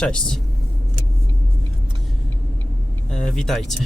Cześć. E, witajcie.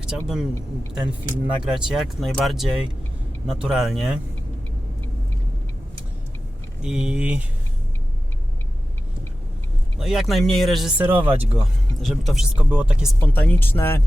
Chciałbym ten film nagrać jak najbardziej naturalnie i no jak najmniej reżyserować go, żeby to wszystko było takie spontaniczne,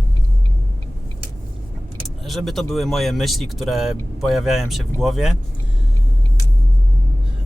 żeby to były moje myśli, które pojawiają się w głowie,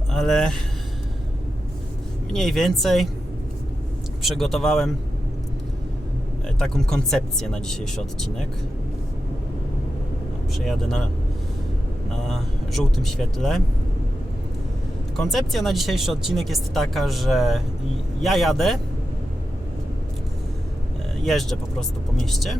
ale mniej więcej przygotowałem e, taką koncepcję na dzisiejszy odcinek. No, Przejadę na, na żółtym świetle. Koncepcja na dzisiejszy odcinek jest taka, że ja jadę, e, jeżdżę po prostu po mieście,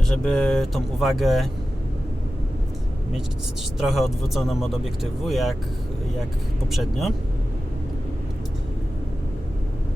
żeby tą uwagę mieć trochę odwróconą od obiektywu, jak, jak poprzednio.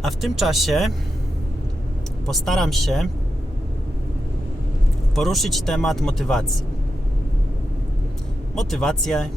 A w tym czasie postaram się poruszyć temat motywacji. Motywację,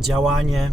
działanie.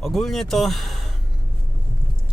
Ogólnie to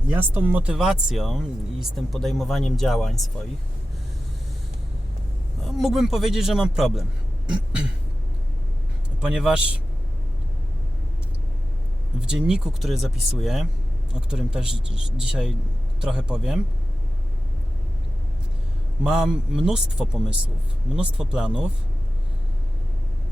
ja z tą motywacją i z tym podejmowaniem działań swoich no, mógłbym powiedzieć, że mam problem. Ponieważ w dzienniku, który zapisuję, o którym też dzisiaj trochę powiem, mam mnóstwo pomysłów, mnóstwo planów.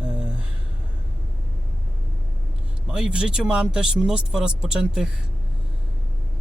E, No i w życiu mam też mnóstwo rozpoczętych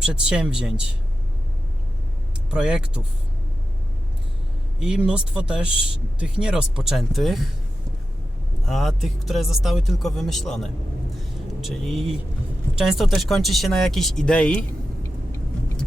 przedsięwzięć, projektów i mnóstwo też tych nierozpoczętych, a tych, które zostały tylko wymyślone. Czyli często też kończy się na jakiejś idei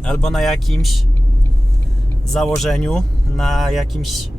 albo na jakimś założeniu, na jakimś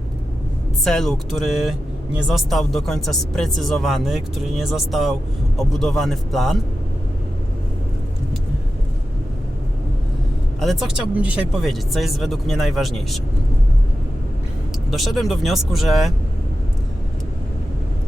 celu, który nie został do końca sprecyzowany, który nie został obudowany w plan. Ale co chciałbym dzisiaj powiedzieć, co jest według mnie najważniejsze? Doszedłem do wniosku, że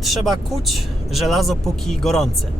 trzeba kuć żelazo póki gorące.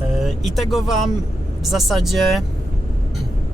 Yy, I tego Wam w zasadzie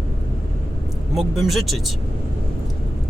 mógłbym życzyć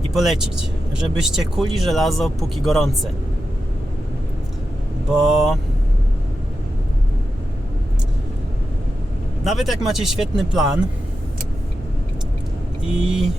i polecić, żebyście kuli żelazo póki gorące. Bo nawet jak macie świetny plan i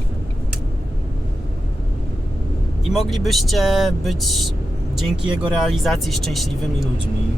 i moglibyście być dzięki jego realizacji szczęśliwymi ludźmi.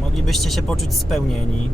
Moglibyście się poczuć spełnieni,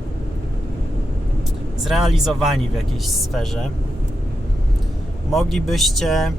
zrealizowani w jakiejś sferze. Moglibyście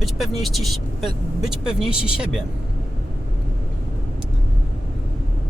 być pewniejsi, pe, być pewniejsi siebie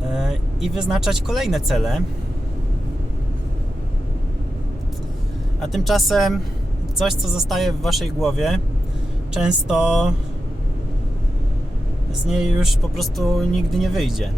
e, i wyznaczać kolejne cele. A tymczasem coś, co zostaje w waszej głowie, często z niej już po prostu nigdy nie wyjdzie.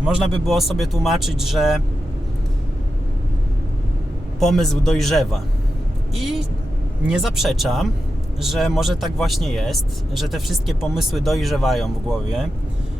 Można by było sobie tłumaczyć, że pomysł dojrzewa. I nie zaprzeczam, że może tak właśnie jest, że te wszystkie pomysły dojrzewają w głowie.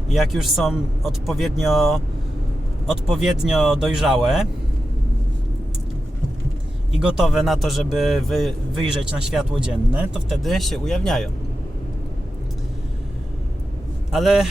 Jak już są odpowiednio, odpowiednio dojrzałe, i gotowe na to, żeby wy, wyjrzeć na światło dzienne, to wtedy się ujawniają. Ale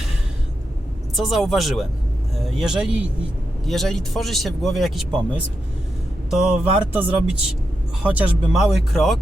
co zauważyłem? E, Jeżeli, jeżeli tworzy się w głowie jakiś pomysł, to warto zrobić chociażby mały krok,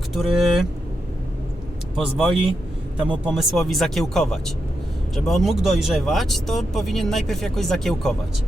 który pozwoli temu pomysłowi zakiełkować. Żeby on mógł dojrzewać, to powinien najpierw jakoś zakiełkować.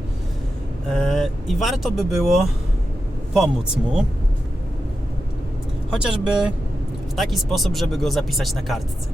E, I warto by było pomóc mu, chociażby w taki sposób, żeby go zapisać na kartce.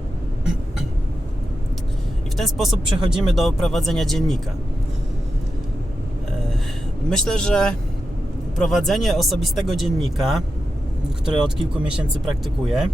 I w ten sposób przechodzimy do prowadzenia dziennika. E, Myślę, że prowadzenie osobistego dziennika, które od kilku miesięcy praktykuję,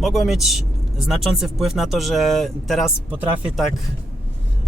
mogło mieć znaczący wpływ na to, że teraz potrafię tak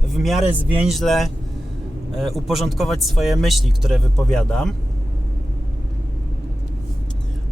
w miarę zwięźle uporządkować swoje myśli, które wypowiadam.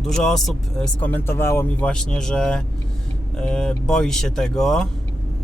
Dużo osób e, skomentowało mi właśnie, że e, boi się tego,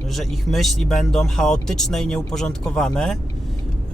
że ich myśli będą chaotyczne i nieuporządkowane,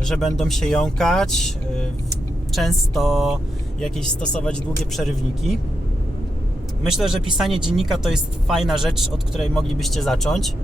że będą się jąkać, e, często jakieś stosować długie przerywniki. Myślę, że pisanie dziennika to jest fajna rzecz, od której moglibyście zacząć.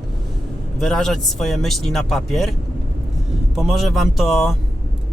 Wyrażać swoje myśli na papier. Pomoże Wam to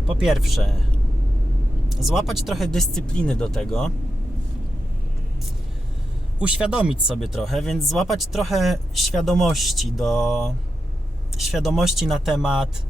po pierwsze złapać trochę dyscypliny do tego, uświadomić sobie trochę, więc złapać trochę świadomości do świadomości na temat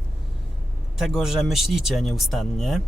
tego, że myślicie nieustannie.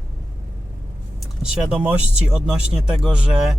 Świadomości odnośnie tego, że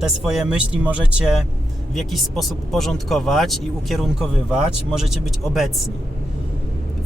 te swoje myśli możecie w jakiś sposób porządkować i ukierunkowywać. Możecie być obecni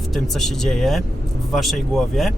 w tym, co się dzieje w waszej głowie.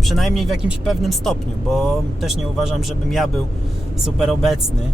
Przynajmniej w jakimś pewnym stopniu, bo też nie uważam, żebym ja był super obecny,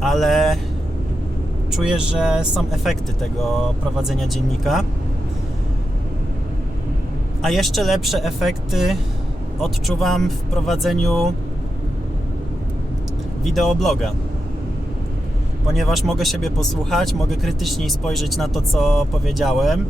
ale czuję, że są efekty tego prowadzenia dziennika. A jeszcze lepsze efekty odczuwam w prowadzeniu wideobloga. Ponieważ mogę siebie posłuchać, mogę krytycznie spojrzeć na to, co powiedziałem.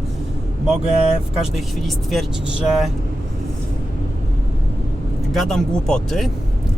Mogę w każdej chwili stwierdzić, że gadam głupoty,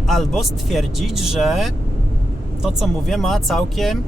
albo stwierdzić, że to, co mówię, ma całkiem.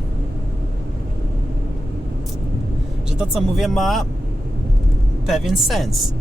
że to, co mówię, ma pewien sens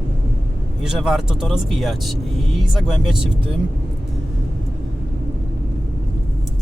i że warto to rozwijać i zagłębiać się w tym,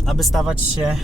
aby stawać się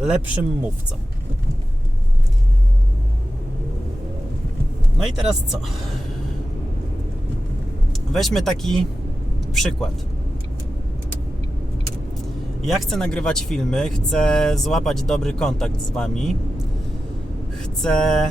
lepszym mówcą. No i teraz co? Weźmy taki przykład. Ja chcę nagrywać filmy, chcę złapać dobry kontakt z Wami, chcę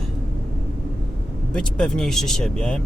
być pewniejszy siebie,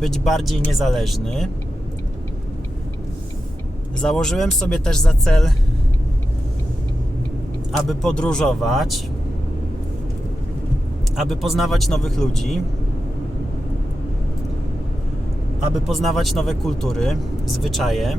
być bardziej niezależny. Założyłem sobie też za cel, aby podróżować, aby poznawać nowych ludzi, aby poznawać nowe kultury, zwyczaje,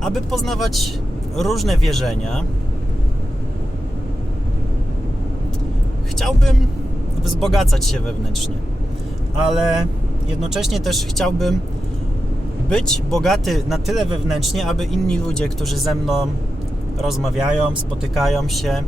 aby poznawać różne wierzenia. Chciałbym wzbogacać się wewnętrznie, ale jednocześnie też chciałbym być bogaty na tyle wewnętrznie, aby inni ludzie, którzy ze mną rozmawiają, spotykają się,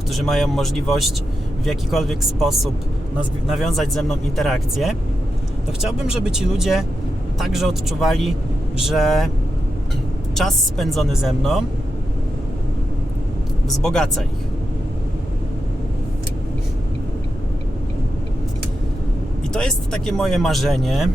którzy mają możliwość w jakikolwiek sposób nawiązać ze mną interakcję, to chciałbym, żeby ci ludzie także odczuwali, że czas spędzony ze mną wzbogaca ich. I to jest takie moje marzenie,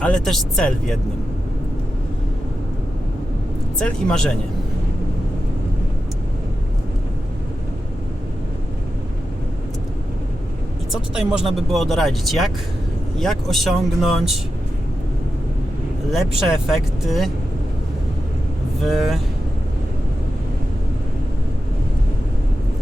ale też cel w jednym. Cel i marzenie. I co tutaj można by było doradzić? Jak, jak osiągnąć lepsze efekty w,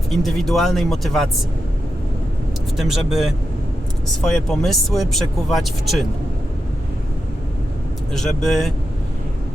w indywidualnej motywacji? W tym, żeby swoje pomysły przekuwać w czyn żeby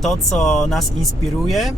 to, co nas inspiruje,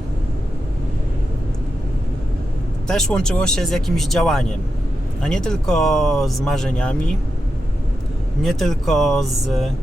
też łączyło się z jakimś działaniem, a nie tylko z marzeniami, nie tylko z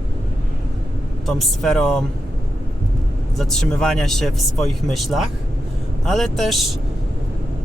tą sferą zatrzymywania się w swoich myślach, ale też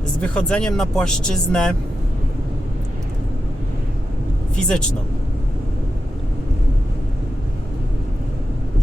z wychodzeniem na płaszczyznę fizyczną.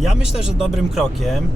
Ja myślę, że dobrym krokiem,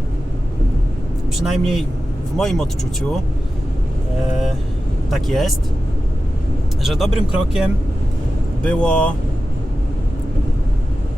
przynajmniej w moim odczuciu, e, tak jest, że dobrym krokiem było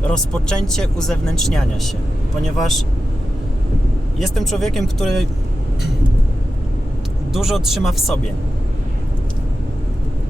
rozpoczęcie uzewnętrzniania się, ponieważ jestem człowiekiem, który dużo trzyma w sobie,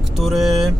który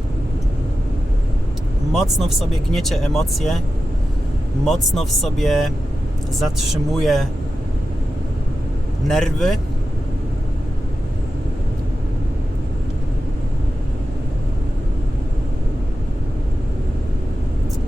mocno w sobie gniecie emocje, mocno w sobie zatrzymuje nerwy.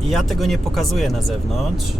I ja tego nie pokazuję na zewnątrz,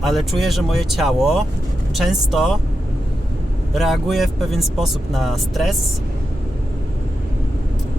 ale czuję, że moje ciało często reaguje w pewien sposób na stres,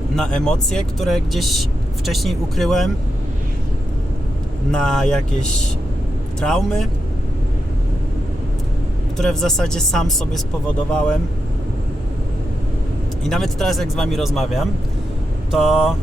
na emocje, które gdzieś wcześniej ukryłem, na jakieś traumy, które w zasadzie sam sobie spowodowałem. I nawet teraz, jak z Wami rozmawiam, to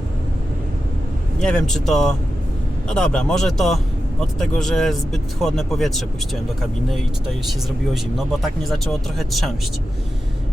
nie wiem, czy to. No dobra, może to od tego, że zbyt chłodne powietrze puściłem do kabiny i tutaj się zrobiło zimno, bo tak mnie zaczęło trochę trzęść.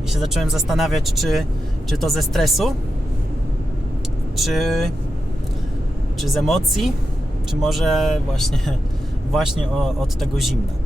I się zacząłem zastanawiać, czy, czy to ze stresu, czy, czy z emocji, czy może właśnie, właśnie od tego zimna.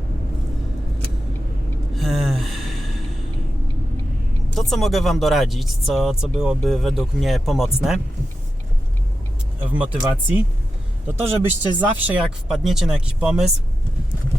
To, co mogę Wam doradzić, co, co byłoby według mnie pomocne w motywacji, to to, żebyście zawsze, jak wpadniecie na jakiś pomysł,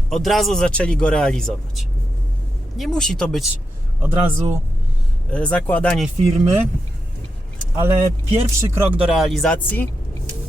od razu zaczęli go realizować. Nie musi to być od razu e, zakładanie firmy, ale pierwszy krok do realizacji,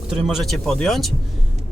który możecie podjąć,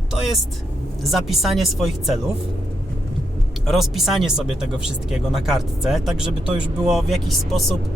to jest zapisanie swoich celów, rozpisanie sobie tego wszystkiego na kartce, tak żeby to już było w jakiś sposób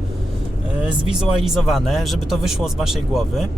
e, zwizualizowane, żeby to wyszło z waszej głowy.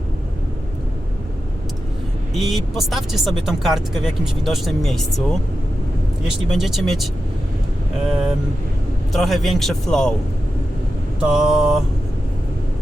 I postawcie sobie tą kartkę w jakimś widocznym miejscu. Jeśli będziecie mieć trochę większe flow, to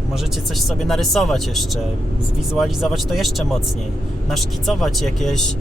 możecie coś sobie narysować jeszcze, zwizualizować to jeszcze mocniej, naszkicować jakieś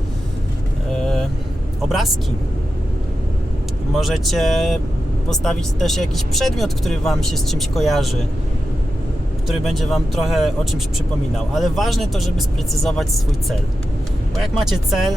e, obrazki. Możecie postawić też jakiś przedmiot, który Wam się z czymś kojarzy, który będzie Wam trochę o czymś przypominał. Ale ważne to, żeby sprecyzować swój cel. Bo jak macie cel,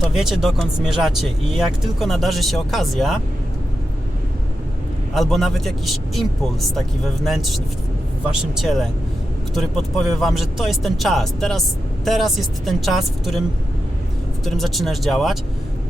to wiecie dokąd zmierzacie i jak tylko nadarzy się okazja, albo nawet jakiś impuls taki wewnętrzny w, waszym ciele, który podpowie wam, że to jest ten czas, teraz, teraz jest ten czas, w którym, w którym zaczynasz działać,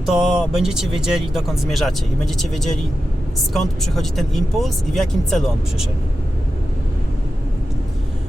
to będziecie wiedzieli dokąd zmierzacie i będziecie wiedzieli skąd przychodzi ten impuls i w jakim celu on przyszedł.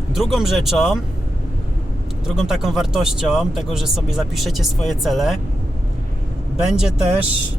Drugą rzeczą, drugą taką wartością tego, że sobie zapiszecie swoje cele, będzie też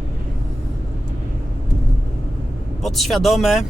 podświadome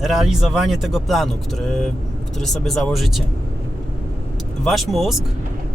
realizowanie tego planu, który, który sobie założycie. Wasz mózg,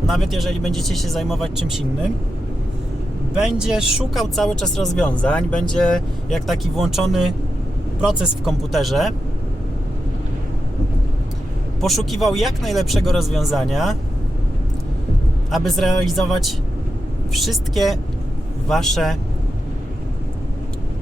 nawet jeżeli będziecie się zajmować czymś innym, będzie szukał cały czas rozwiązań, będzie jak taki włączony proces w komputerze, poszukiwał jak najlepszego rozwiązania, aby zrealizować wszystkie Wasze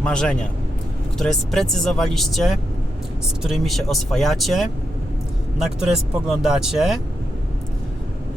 marzenia, które sprecyzowaliście, z którymi się oswajacie, na które spoglądacie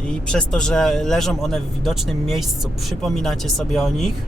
i przez to, że leżą one w widocznym miejscu, przypominacie sobie o nich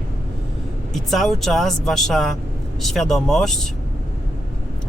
i cały czas Wasza świadomość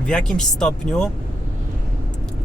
w jakimś stopniu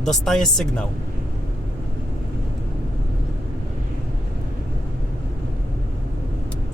dostaje sygnał.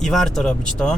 I warto robić to.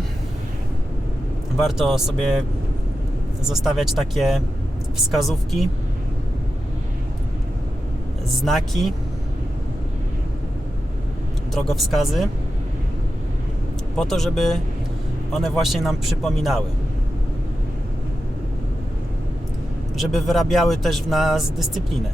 Warto sobie zostawiać takie wskazówki, znaki, drogowskazy, po to, żeby one właśnie nam przypominały. Żeby wyrabiały też w nas dyscyplinę.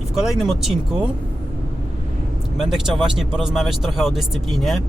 I w kolejnym odcinku będę chciał właśnie porozmawiać trochę o dyscyplinie.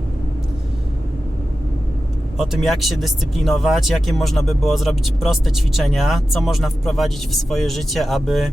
O tym, jak się dyscyplinować, jakie można by było zrobić proste ćwiczenia, co można wprowadzić w swoje życie, aby,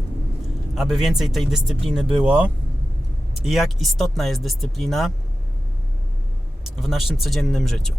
aby więcej tej dyscypliny było i jak istotna jest dyscyplina w naszym codziennym życiu.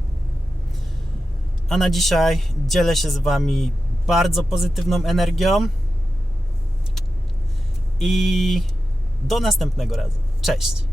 A na dzisiaj dzielę się z Wami bardzo pozytywną energią i do następnego razu. Cześć!